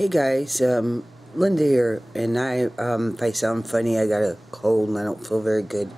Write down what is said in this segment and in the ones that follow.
Hey guys, um, Linda here, and I, um, if I sound funny, I got a cold and I don't feel very good.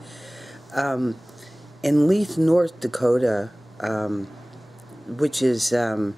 Um, in Leith, North Dakota, um, which is um,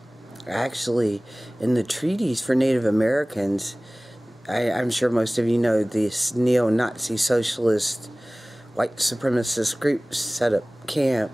actually in the treaties for Native Americans, I, I'm sure most of you know this neo-Nazi socialist white supremacist group set up camp,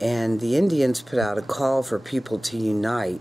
and the Indians put out a call for people to unite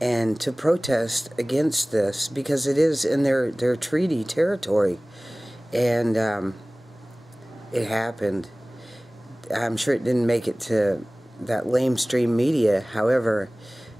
and to protest against this because it is in their, their treaty territory. And um, it happened. I'm sure it didn't make it to that lamestream media. However,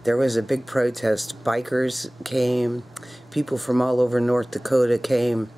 there was a big protest. Bikers came, people from all over North Dakota came,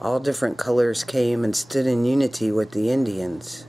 all different colors came and stood in unity with the Indians.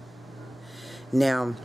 Now,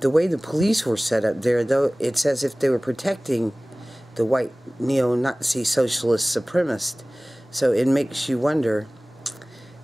the way the police were set up there, though, it's as if they were protecting the white neo-Nazi socialist supremacist. So it makes you wonder,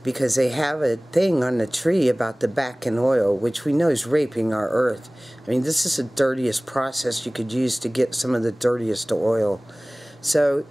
because they have a thing on the tree about the back Bakken oil, which we know is raping our earth. I mean, this is the dirtiest process you could use to get some of the dirtiest oil. So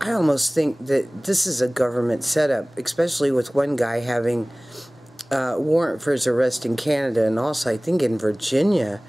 I almost think that this is a government setup, especially with one guy having a warrant for his arrest in Canada and also I think in Virginia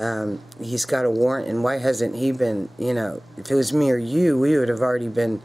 um, he's got a warrant, and why hasn't he been, you know, if it was me or you, we would have already been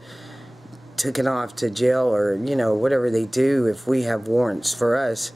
taken off to jail or, you know, whatever they do if we have warrants for us.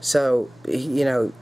So, you know,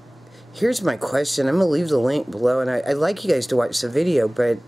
here's my question. I'm going to leave the link below, and I, would like you guys to watch the video, but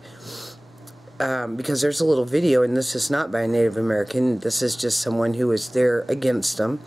um, because there's a little video, and this is not by a Native American. This is just someone who was there against them.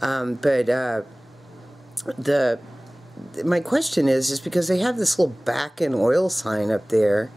Um, but uh, the my question is, is because they have this little Bakken oil sign up there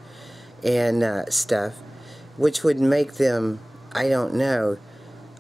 and uh, stuff, which would make them, I don't know,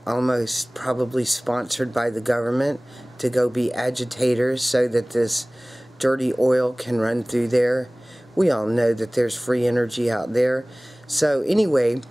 almost probably sponsored by the government to go be agitators so that this dirty oil can run through there. We all know that there's free energy out there. So anyway,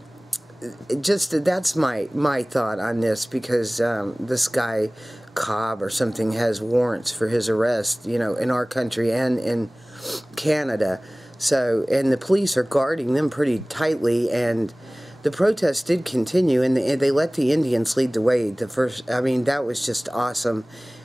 just that's my my thought on this because um, this guy Cobb or something has warrants for his arrest, you know, in our country and in Canada. So, and the police are guarding them pretty tightly, and the protests did continue, and, they let the Indians lead the way. The first, I mean, that was just awesome,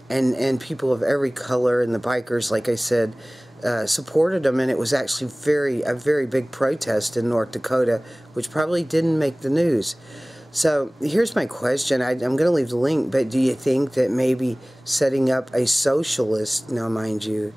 and and people of every color and the bikers, like I said, uh, supported them, and it was actually very a very big protest in North Dakota, which probably didn't make the news. So here's my question. I, am going to leave the link, but do you think that maybe setting up a socialist, now mind you,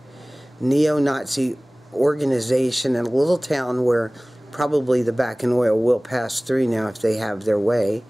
neo-Nazi organization in a little town where probably the Bakken oil will pass through now if they have their way,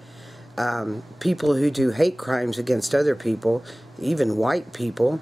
um, people who do hate crimes against other people, even white people,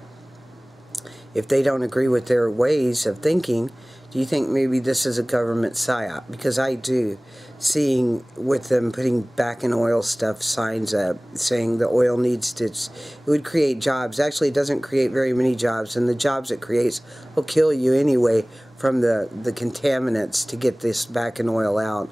if they don't agree with their ways of thinking, do you think maybe this is a government psyop? Because I do. Seeing with them putting Bakken oil stuff signs up saying the oil needs to, it would create jobs. Actually, it doesn't create very many jobs, and the jobs it creates will kill you anyway from the, the contaminants to get this Bakken oil out.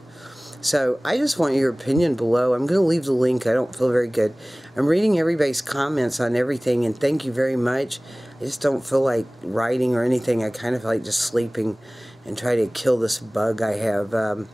So I just want your opinion below. I'm going to leave the link. I don't feel very good. I'm reading everybody's comments on everything, and thank you very much. I just don't feel like writing or anything. I kind of like just sleeping and try to kill this bug I have. Um,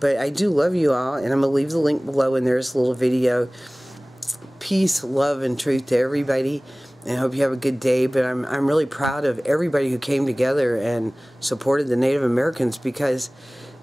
but I do love you all, and I'm going to leave the link below, and there's a little video. Peace, love, and truth to everybody. And I hope you have a good day. But I'm, I'm really proud of everybody who came together and supported the Native Americans because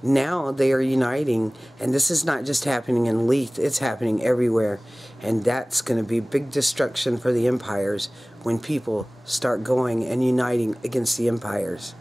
now they are uniting. And this is not just happening in Leith, it's happening everywhere. And that's going to be big destruction for the empires when people start going and uniting against the empires.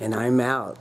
And I'm out.